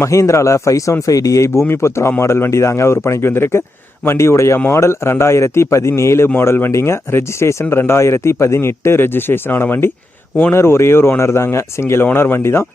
மஹேந்திராவில் five seven five DI Bhoomi Putra model வண்டி தாங்க விற்பனைக்கு வந்திருக்கு. வண்டியுடைய மாடல் ரெண்டாயிரத்தி பதினேழு மாடல் வண்டிங்க. ரெஜிஸ்ட்ரேஷன் ரெண்டாயிரத்தி பதினெட்டு ரெஜிஸ்ட்ரேஷனான வண்டி. ஓனர் ஒரே ஒரு ஓனர் தாங்க. சிங்கிள் ஓனர் வண்டி தான்.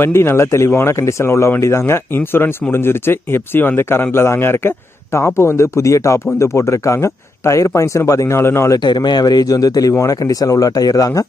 வண்டி நல்ல தெளிவான கண்டிஷனில் உள்ள வண்டி தாங்க. இன்சூரன்ஸ் முடிஞ்சிருச்சு. எஃப்சி வந்து கரண்ட்டில் தாங்க இருக்குது டாப்பு வந்து புதிய டாப் வந்து போட்டிருக்காங்க. டயர் பாயிண்ட்ஸ்னு பார்த்தீங்கன்னா நாலு நாலு டயருமே ஆவரேஜ் வந்து தெளிவான கண்டிஷனில் உள்ள டயர் தாங்க.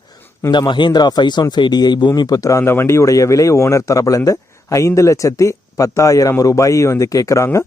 இந்த Mahindra five one five DI Bhoomi Putra அந்த வண்டியுடைய விலை ஓனர் தரப்புலேருந்து ஐந்து லட்சத்தி பத்தாயிரம் ரூபாய் வந்து கேட்குறாங்க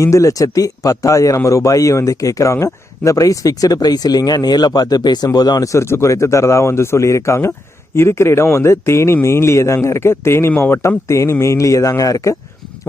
ஐந்து லட்சத்தி பத்தாயிரம் ரூபாய் வந்து கேட்குறாங்க இந்த ப்ரைஸ் ஃபிக்ஸ்டு ப்ரைஸ் இல்லைங்க. நேரில் பார்த்து பேசும்போது அனுசரித்து குறைத்து தரதாக வந்து சொல்லியிருக்காங்க. இருக்கிற இடம் வந்து தேனி மெயின்லியே தாங்க இருக்குது தேனி மாவட்டம் தேனி மெயின்லியே தாங்க இருக்குது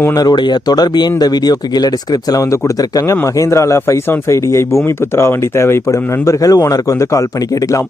ஓனருடைய தொடர்பு எண் இந்த வீடியோக்கு கீழே டிஸ்கிரிப்ஷனில் வந்து கொடுத்துருக்காங்க. மகேந்திராவில் five seven five DI Bhoomi Putra வண்டி தேவைப்படும் நண்பர்கள் ஓனருக்கு வந்து கால் பண்ணி கேட்டுக்கலாம்.